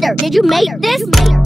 wonder, did you make this?